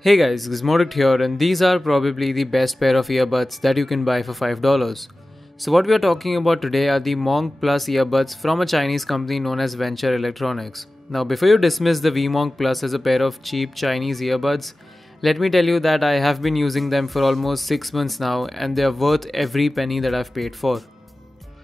Hey guys, Gizmoddict here and these are probably the best pair of earbuds that you can buy for $5. So what we are talking about today are the Monk Plus earbuds from a Chinese company known as Venture Electronics. Now before you dismiss the V-Monk Plus as a pair of cheap Chinese earbuds, let me tell you that I have been using them for almost 6 months now and they are worth every penny that I've paid for.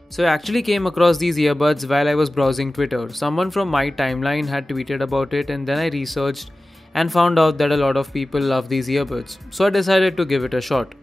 So I actually came across these earbuds while I was browsing Twitter. Someone from my timeline had tweeted about it and then I researched and found out that a lot of people love these earbuds. So I decided to give it a shot.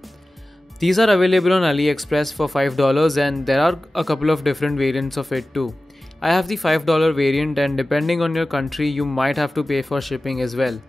These are available on AliExpress for $5 and there are a couple of different variants of it too. I have the $5 variant and depending on your country you might have to pay for shipping as well.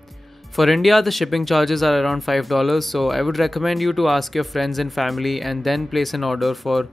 For India the shipping charges are around $5 so I would recommend you to ask your friends and family and then place an order for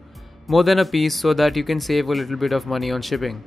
more than a piece so that you can save a little bit of money on shipping.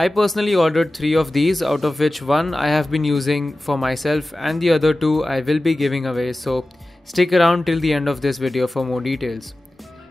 I personally ordered 3 of these out of which one I have been using for myself and the other two I will be giving away so stick around till the end of this video for more details.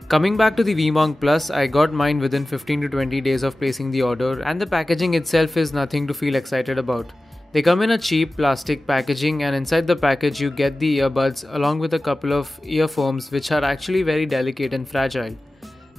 Coming back to the VMonk Plus, I got mine within 15 to 20 days of placing the order and the packaging itself is nothing to feel excited about. They come in a cheap plastic packaging and inside the package you get the earbuds along with a couple of ear foams which are actually very delicate and fragile.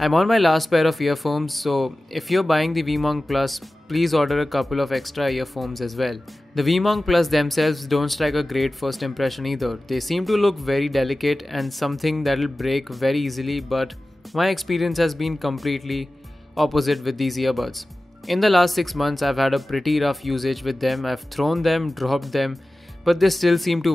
I'm on my last pair of ear foams, so if you're buying the VMonk Plus, please order a couple of extra ear foams as well. The VMonk Plus themselves don't strike a great first impression either. They seem to look very delicate and something that'll break very easily, but my experience has been completely opposite with these earbuds. In the last 6 months, I've had a pretty rough usage with them. I've thrown them, dropped them, but they still seem to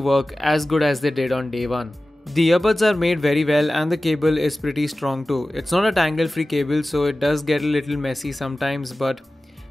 work as good as they did on day 1. The earbuds are made very well and the cable is pretty strong too. It's not a tangle free cable so it does get a little messy sometimes but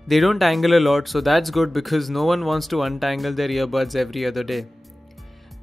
they don't tangle a lot so that's good because no one wants to untangle their earbuds every other day.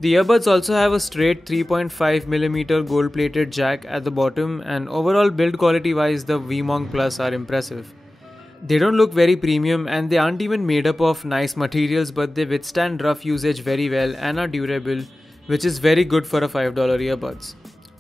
The earbuds also have a straight 3.5mm gold plated jack at the bottom and overall build quality wise the VMonk Plus are impressive. They don't look very premium and they aren't even made up of nice materials but they withstand rough usage very well and are durable which is very good for a $5 earbuds.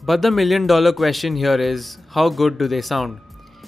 But the million dollar question here is how good do they sound?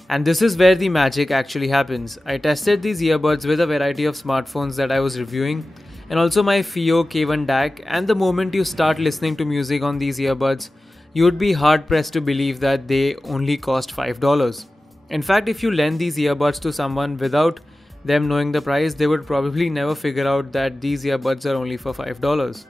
And this is where the magic actually happens. I tested these earbuds with a variety of smartphones that I was reviewing and also my FiiO K1 DAC and the moment you start listening to music on these earbuds, you would be hard pressed to believe that they only cost $5. In fact, if you lend these earbuds to someone without them knowing the price, they would probably never figure out that these earbuds are only for $5.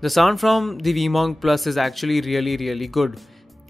The sound from the VMonk Plus is actually really really good.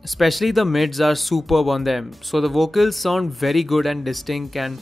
Especially the mids are superb on them. So the vocals sound very good and distinct and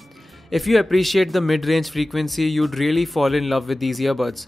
if you appreciate the mid-range frequency you'd really fall in love with these earbuds.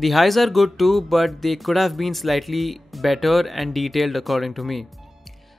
The highs are good too but they could have been slightly better and detailed according to me.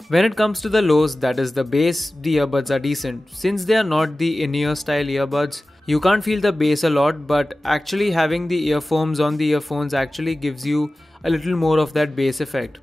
When it comes to the lows, that is the bass, the earbuds are decent. Since they are not the in-ear style earbuds, you can't feel the bass a lot, but actually having the ear foams on the earphones actually gives you a little more of that bass effect.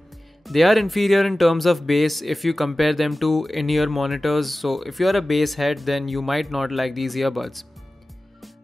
They are inferior in terms of bass if you compare them to in-ear monitors, so if you're a bass head then you might not like these earbuds.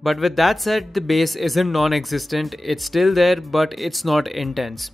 But with that said, the bass isn't non-existent, it's still there but it's not intense.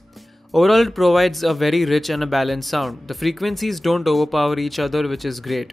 Overall it provides a very rich and a balanced sound. The frequencies don't overpower each other which is great.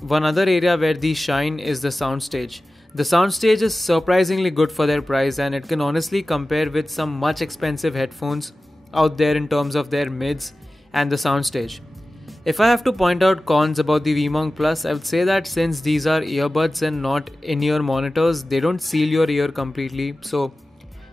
One other area where these shine is the soundstage. The soundstage is surprisingly good for their price and it can honestly compare with some much expensive headphones out there in terms of their mids and the soundstage. If I have to point out cons about the VMonk Plus, I would say that since these are earbuds and not in-ear monitors, they don't seal your ear completely, so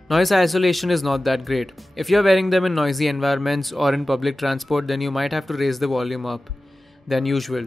noise isolation is not that great. If you're wearing them in noisy environments or in public transport, then you might have to raise the volume up than usual.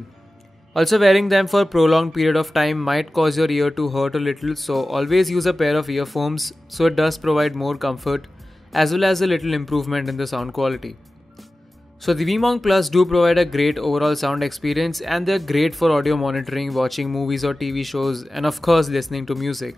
Also wearing them for a prolonged period of time might cause your ear to hurt a little so always use a pair of ear foams so it does provide more comfort as well as a little improvement in the sound quality. So the VMonk Plus do provide a great overall sound experience and they're great for audio monitoring, watching movies or TV shows and of course listening to music.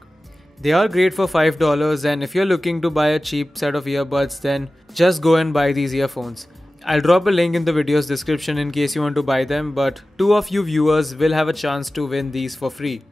They are great for $5 and if you're looking to buy a cheap set of earbuds then just go and buy these earphones. I'll drop a link in the video's description in case you want to buy them, but two of you viewers will have a chance to win these for free.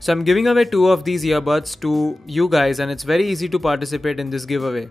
So I'm giving away two of these earbuds to you guys and it's very easy to participate in this giveaway.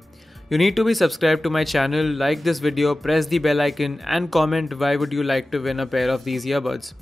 You need to be subscribed to my channel, like this video, press the bell icon and comment why would you like to win a pair of these earbuds.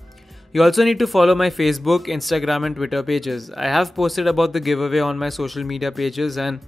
You also need to follow my Facebook, Instagram and Twitter pages. I have posted about the giveaway on my social media pages and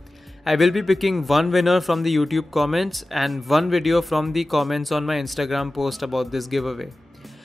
I will be picking one winner from the YouTube comments and one video from the comments on my Instagram post about this giveaway.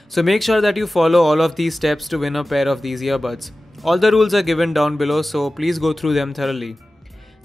So make sure that you follow all of these steps to win a pair of these earbuds. All the rules are given down below so please go through them thoroughly.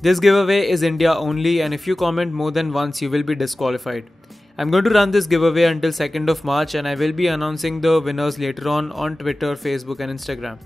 This giveaway is India only and if you comment more than once you will be disqualified. I'm going to run this giveaway until 2nd of March and I will be announcing the winners later on on Twitter, Facebook and Instagram.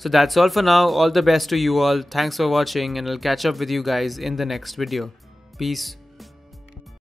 So that's all for now. All the best to you all. Thanks for watching and I'll catch up with you guys in the next video. Peace.